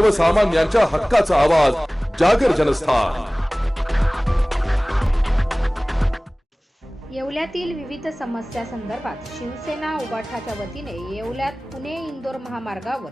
सर्वसामान्यांच्या हक्काचा आवाज जागर जनस्थान. येवल्यातील विविध समस्या संदर्भात शिवसेना उबाठाच्या वतीने येवल्यात पुणे इंदोर महामार्गावर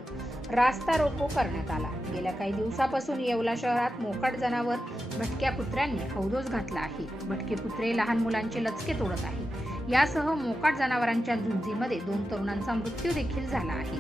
रास्ता रोको करण्यात आला. गेल्या काही दिवसापासून येवला शहरात मोकाट जनावर भटक्या कुत्र्यांनी हौदोस घातला आहे. भटके कुत्रे लहान मुलांचे लचके तोडत आहे यासह मोकाट जनावरांच्या झुंजीमध्ये दोन तरुणांचा मृत्यू देखील झाला आहे.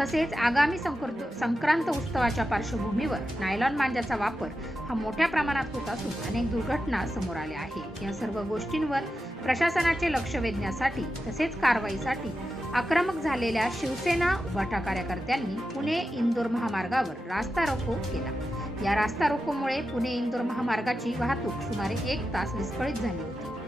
तसेच आगामी संकर- संक्रांत उत्सवाच्या पार्श्वभूमीवर नायलॉन मांजाचा वापर हा मोठ्या प्रमाणात होत असून अनेक दुर्घटना समोर आल्या आहे या सर्व गोष्टींवर प्रशासनाचे लक्ष वेधण्यासाठी तसेच कारवाईसाठी आक्रमक झालेल्या शिवसेना उभाटा कार्यकर्त्यांनी पुणे इंदोर महामार्गावर रास्ता रोको केला. या रास्ता रोकोमुळे पुणे इंदोर महामार्गाची वाहतूक सुमारे एक तास विस्कळीत झाली होती.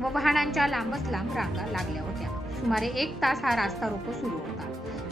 व वाहनांच्या लांबच लांब रांगा लागल्या होत्या. सुमारे एक तास हा रास्ता रोको सुरू होता.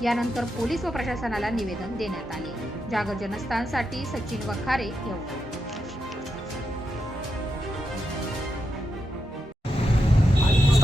यानंतर पोलीस व प्रशासनाला निवेदन देण्यात आले. जागर जनस्थानसाठी सचिन वखारे येवला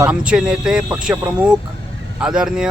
आमचे नेते पक्षप्रमुख आदरणीय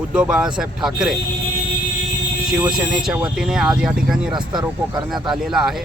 उद्धव बाळासाहेब ठाकरे शिवसेनेच्या वतीने आज या ठिकाणी रस्ता रोको करण्यात आलेला आहे.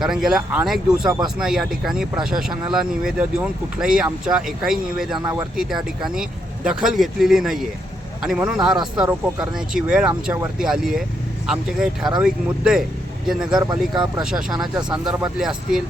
कारण गेल्या अनेक दिवसापासून या ठिकाणी प्रशासनाला निवेदन देऊन कुठल्याही आमच्या एकाही निवेदनावरती त्या ठिकाणी दखल घेतलेली नाही आहे आणि म्हणून हा रस्ता रोको करण्याची वेळ आमच्यावरती आली आहे आमचे काही ठराविक मुद्दे जे नगरपालिका प्रशासनाच्या संदर्भातले असतील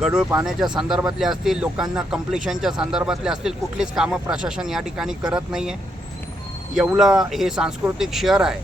गडूळ पाण्याच्या संदर्भातले असतील लोकांना कम्प्लिशनच्या संदर्भातले असतील कुठलीच कामं प्रशासन या ठिकाणी करत नाही आहे येवला हे सांस्कृतिक शहर आहे.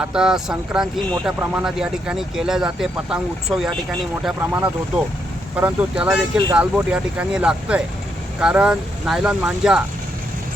आता संक्रांत ही मोठ्या प्रमाणात या ठिकाणी केल्या जाते. पतंग उत्सव या ठिकाणी मोठ्या प्रमाणात होतो. परंतु त्याला देखील गालबोट या ठिकाणी लागतं आहे कारण नायलॉन मांजा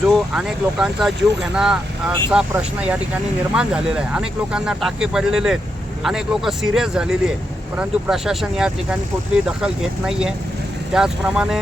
जो अनेक लोकांचा जीव घेण्याचा प्रश्न या ठिकाणी निर्माण झालेला आहे. अनेक लोकांना टाके पडलेले आहेत. अनेक लोक सिरियस झालेली आहे परंतु प्रशासन या ठिकाणी कुठलीही दखल घेत नाही आहे त्याचप्रमाणे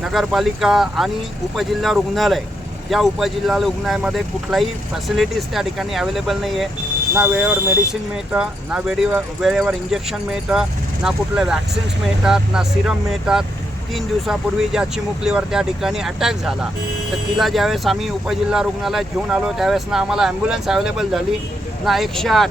नगरपालिका आणि उपजिल्हा रुग्णालय ज्या उपजिल्हा रुग्णालयामध्ये कुठलाही फॅसिलिटीज त्या ठिकाणी अवेलेबल नाही आहे ना वेळेवर मेडिसिन मिळतं ना वेळेवर वेळेवर इंजेक्शन मिळतं ना कुठल्या वॅक्सिन्स मिळतात ना सिरम मिळतात. तीन दिवसापूर्वी ज्या चिमुकलीवर त्या ठिकाणी अटॅक झाला तर तिला ज्यावेळेस आम्ही उपजिल्हा रुग्णालयात घेऊन आलो त्यावेळेस ना आम्हाला ॲम्ब्युलन्स अवेलेबल झाली ना एकशे आठ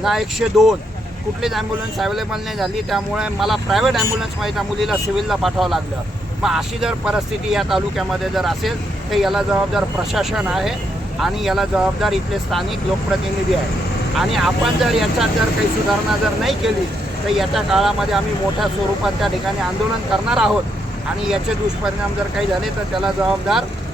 ना एकशे दोन. कुठलीच ॲम्ब्युलन्स अवेलेबल नाही झाली त्यामुळे मला प्रायव्हेट ॲम्ब्युलन्समध्ये त्या मुलीला सिव्हिलला पाठवावं लागलं. मग अशी जर परिस्थिती या तालुक्यामध्ये जर असेल तर याला जबाबदार प्रशासन आहे आणि याला जबाबदार इथले स्थानिक लोकप्रतिनिधी आहे. आणि आपण जर याच्यात जर काही सुधारणा जर नाही केली तर येत्या काळामध्ये आम्ही मोठ्या स्वरूपात त्या ठिकाणी आंदोलन करणार आहोत. आणि याचे दुष्परिणाम जर काही झाले तर त्याला जबाबदार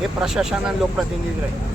हे प्रशासन आणि लोकप्रतिनिधी राहील.